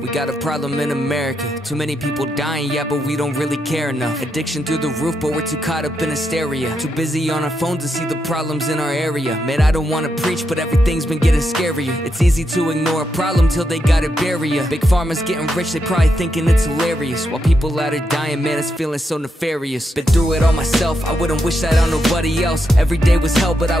We got a problem in America. Too many people dying, yeah, but we don't really care enough. Addiction through the roof, but we're too caught up in hysteria. Too busy on our phones to see the problems in our area. Man, I don't wanna preach, but everything's been getting scarier. It's easy to ignore a problem till they gotta bury ya. Big pharma's getting rich, they probably thinking it's hilarious. While people out are dying, man, it's feeling so nefarious. Been through it all myself, I wouldn't wish that on nobody else. Every day was hell, but I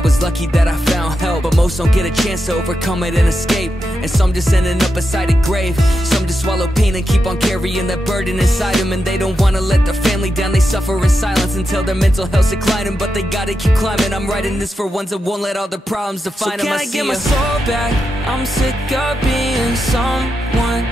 was lucky that I found help. But most don't get a chance to overcome it and escape. And some just ending up beside a grave. Some just swallow pain and keep on carrying that burden inside them. And they don't wanna let their family down, they suffer in silence until their mental health's declining. But they gotta keep climbing. I'm writing this for ones that won't let all the problems define So them. can I, see get my soul back? I'm sick of being someone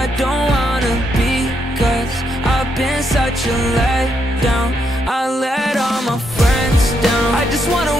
I don't wanna be Cause I've been such a letdown I let all my friends down I just wanna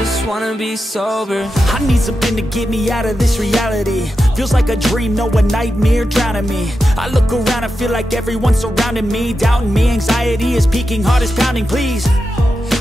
just wanna be sober. I need something to get me out of this reality. Feels like a dream, no a nightmare drowning me. I look around and feel like everyone's surrounding me. Doubting me, anxiety is peaking, heart is pounding, please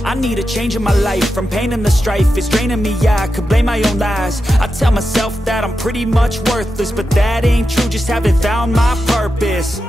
I need a change in my life. From pain and the strife, it's draining me, yeah I could blame my own lies. I tell myself that I'm pretty much worthless But that ain't true, just haven't found my purpose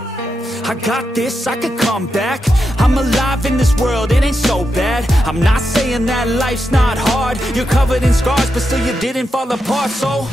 I got this, I could come back. I'm alive in this world, it ain't so bad. I'm not saying that life's not hard. You're covered in scars, but still you didn't fall apart So,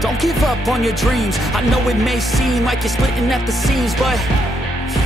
don't give up on your dreams. I know it may seem like you're splitting at the seams But,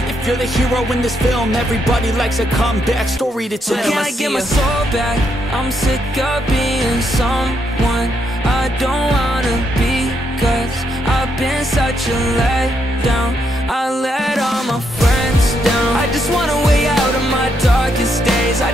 if you're the hero in this film Everybody likes a comeback story to tell. Can I get my soul back? I'm sick of being someone I don't wanna be Cause I've been such a letdown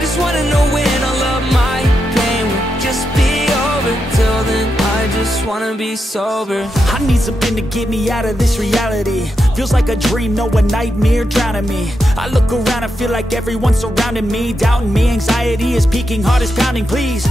just wanna know when all of my pain will just be over. Till then I just wanna be sober. I need something to get me out of this reality. Feels like a dream, no a nightmare drowning me. I look around and feel like everyone's surrounding me. Doubting me, anxiety is peaking, heart is pounding, please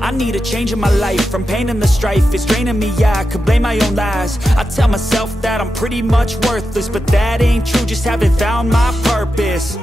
I need a change in my life. From pain and the strife, it's draining me, yeah I could blame my own lies. I tell myself that I'm pretty much worthless But that ain't true, just haven't found my purpose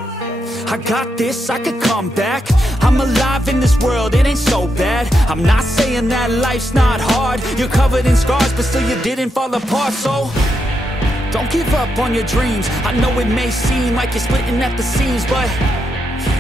I got this, I could come back. I'm alive in this world, it ain't so bad. I'm not saying that life's not hard. You're covered in scars, but still you didn't fall apart So, don't give up on your dreams. I know it may seem like you're splitting at the seams But,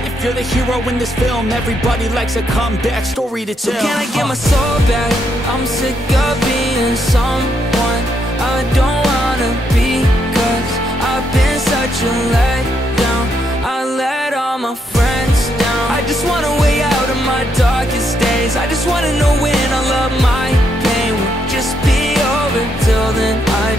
if you're the hero in this film Everybody likes a comeback story to tell. So can I get uh. my soul back? I'm sick of being someone I don't wanna be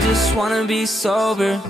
just wanna be sober